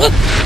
我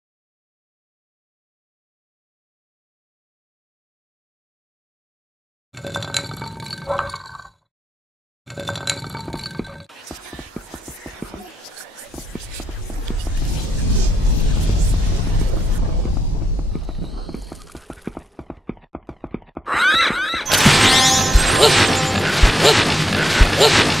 Huh?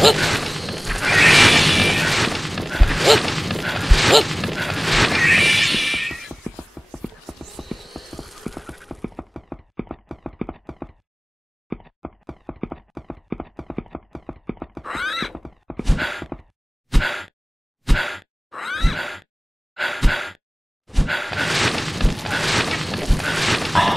Oh!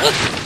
Look!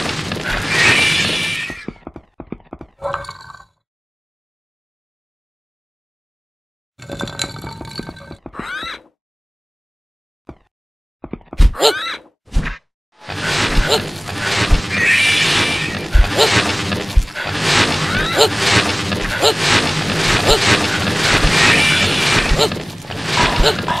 Ah!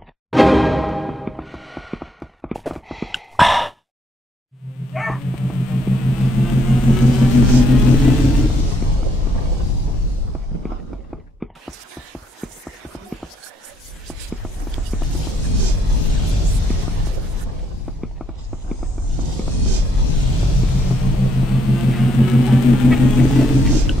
フフフフフフ。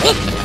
Huh?